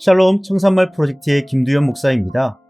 샬롬 청산말 프로젝트의 김두현 목사입니다.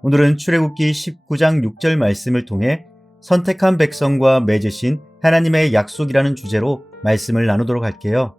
오늘은 출애굽기 19장 6절 말씀을 통해 선택한 백성과 맺으신 하나님의 약속이라는 주제로 말씀을 나누도록 할게요.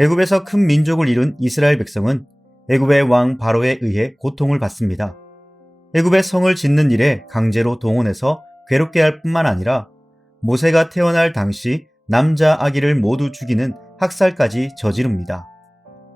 애굽에서 큰 민족을 이룬 이스라엘 백성은 애굽의 왕 바로에 의해 고통을 받습니다. 애굽의 성을 짓는 일에 강제로 동원해서 괴롭게 할 뿐만 아니라 모세가 태어날 당시 남자 아기를 모두 죽이는 학살까지 저지릅니다.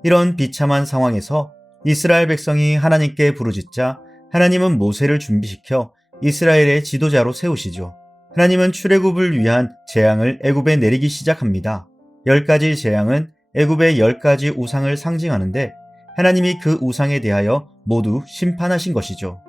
이런 비참한 상황에서 이스라엘 백성이 하나님께 부르짖자 하나님은 모세를 준비시켜 이스라엘의 지도자로 세우시죠. 하나님은 출애굽을 위한 재앙을 애굽에 내리기 시작합니다. 열 가지 재앙은 애굽의 열 가지 우상을 상징하는데 하나님이 그 우상에 대하여 모두 심판하신 것이죠.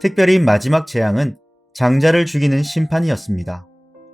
특별히 마지막 재앙은 장자를 죽이는 심판이었습니다.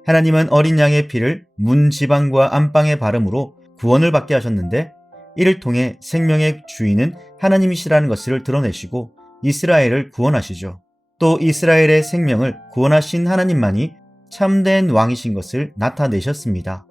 하나님은 어린 양의 피를 문 지방과 안방에 바름으로 구원을 받게 하셨는데 이를 통해 생명의 주인은 하나님이시라는 것을 드러내시고 이스라엘을 구원하시죠. 또 이스라엘의 생명을 구원하신 하나님만이 참된 왕이신 것을 나타내셨습니다.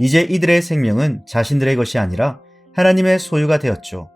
이제 이들의 생명은 자신들의 것이 아니라 하나님의 소유가 되었죠.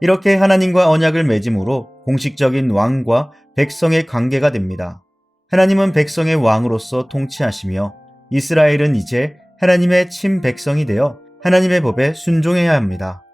이렇게 하나님과 언약을 맺음으로 공식적인 왕과 백성의 관계가 됩니다. 하나님은 백성의 왕으로서 통치하시며 이스라엘은 이제 하나님의 친 백성이 되어 하나님의 법에 순종해야 합니다.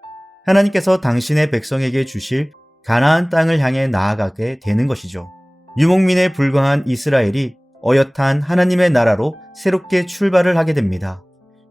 하나님께서 당신의 백성에게 주실 가나안 땅을 향해 나아가게 되는 것이죠. 유목민에 불과한 이스라엘이 어엿한 하나님의 나라로 새롭게 출발을 하게 됩니다.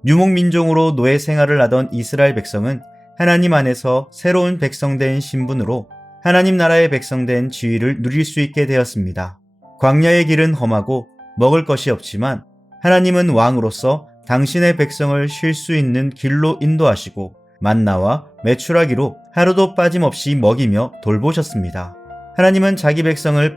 유목민종으로 노예 생활을 하던 이스라엘 백성은 하나님 안에서 새로운 백성된 신분으로 하나님 나라의 백성된 지위를 누릴 수 있게 되었습니다. 광야의 길은 험하고 먹을 것이 없지만 하나님은 왕으로서 당신의 백성을 쉴 수 있는 길로 인도하시고 만나와 메추라기로 하루도 빠짐없이 먹이며 돌보셨습니다. 하나님은 자기 백성을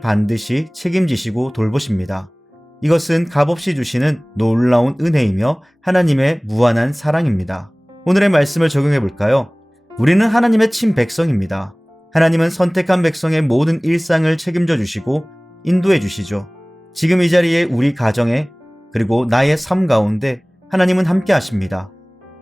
반드시 책임지시고 돌보십니다. 이것은 값없이 주시는 놀라운 은혜이며 하나님의 무한한 사랑입니다. 오늘의 말씀을 적용해 볼까요? 우리는 하나님의 친백성입니다. 하나님은 선택한 백성의 모든 일상을 책임져 주시고 인도해 주시죠. 지금 이 자리에 우리 가정에 그리고 나의 삶 가운데 하나님은 함께 하십니다.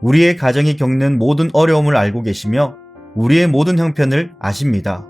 우리의 가정이 겪는 모든 어려움을 알고 계시며 우리의 모든 형편을 아십니다.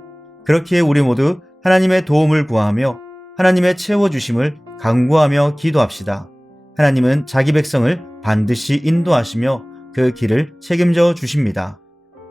그렇기에 우리 모두 하나님의 도움을 구하며 하나님의 채워주심을 강구하며 기도합시다. 하나님은 자기 백성을 반드시 인도하시며 그 길을 책임져 주십니다.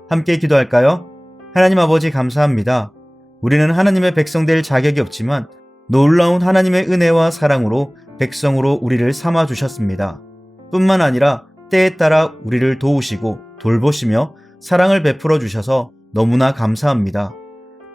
함께 기도할까요? 하나님 아버지 감사합니다. 우리는 하나님의 백성 될 자격이 없지만 놀라운 하나님의 은혜와 사랑으로 백성으로 우리를 삼아 주셨습니다. 뿐만 아니라 때에 따라 우리를 도우시고 돌보시며 사랑을 베풀어 주셔서 너무나 감사합니다.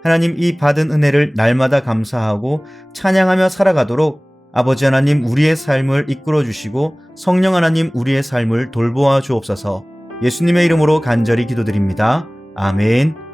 하나님 이 받은 은혜를 날마다 감사하고 찬양하며 살아가도록 아버지 하나님 우리의 삶을 이끌어 주시고 성령 하나님 우리의 삶을 돌보아 주옵소서 예수님의 이름으로 간절히 기도드립니다. 아멘.